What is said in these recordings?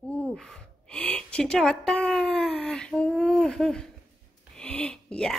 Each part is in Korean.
우, 진짜 왔다. 우후. 이야,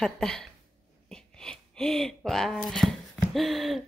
왔다. 와,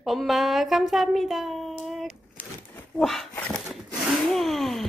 엄마, 감사합니다. 와, 이야.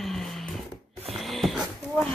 와,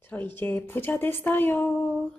저 이제 부자 됐어요.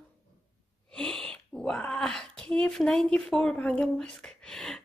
와, KF94 방역 마스크.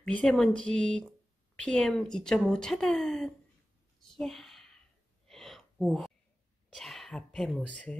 미세먼지 PM 2.5 차단. 이야. 오. 자, 앞에 모습.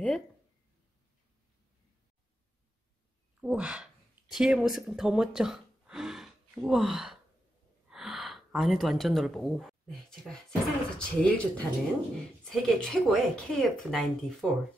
우와, 뒤에 모습은 더 멋져. 우와. 안에도 완전 넓어. 오. 네, 제가 세상에서 제일 좋다는 세계 최고의 KF94.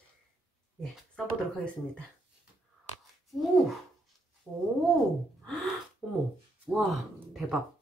예, 써보도록 하겠습니다. 오, 오, 어머, 와, 대박.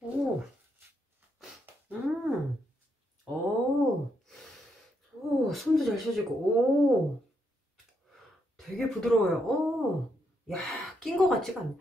오, 음, 오, 오, 숨도 잘 쉬어지고, 오, 되게 부드러워요. 오, 야, 낀 것 같지가 않네.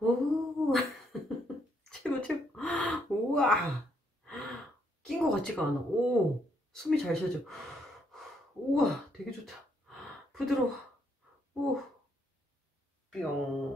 오, 최고, 최고. 우와, 낀 것 같지가 않아. 오, 숨이 잘 쉬어져. 우와, 되게 좋다. 부드러워. 오. 뿅.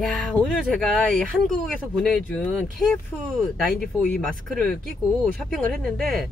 야, 오늘 제가 이 한국에서 보내준 KF94 이 마스크를 끼고 쇼핑을 했는데,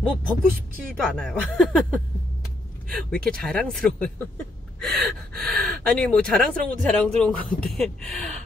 뭐 벗고 싶지도 않아요. 왜 이렇게 자랑스러워요? 아니, 뭐 자랑스러운 것도 자랑스러운 건데,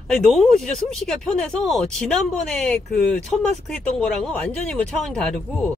아니, 너무 진짜 숨쉬기가 편해서, 지난번에 그 첫 마스크 했던 거랑은 완전히 뭐 차원이 다르고,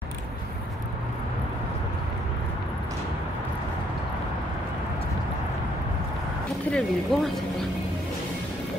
카트를 밀고,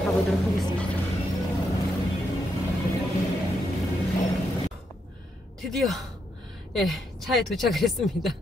가보도록 하겠습니다. 드디어 예, 차에 도착을 했습니다.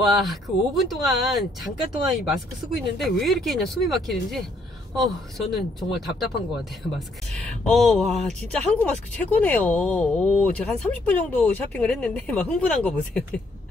와, 그 5분 동안 잠깐 동안 이 마스크 쓰고 있는데 왜 이렇게 그냥 숨이 막히는지 어, 저는 정말 답답한 것 같아요, 마스크. 어, 와, 진짜 한국 마스크 최고네요. 오, 제가 한 30분 정도 쇼핑을 했는데 막 흥분한 거 보세요.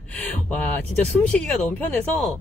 와, 진짜 숨쉬기가 너무 편해서,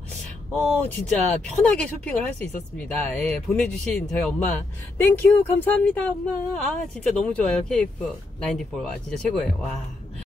어, 진짜 편하게 쇼핑을 할 수 있었습니다. 예, 보내주신 저희 엄마, thank you, 감사합니다, 엄마. 아, 진짜 너무 좋아요, KF94. 와, 진짜 최고예요. 와.